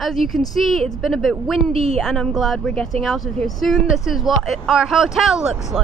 As you can see, it's been a bit windy and I'm glad we're getting out of here soon. This is what it, our hotel looks like.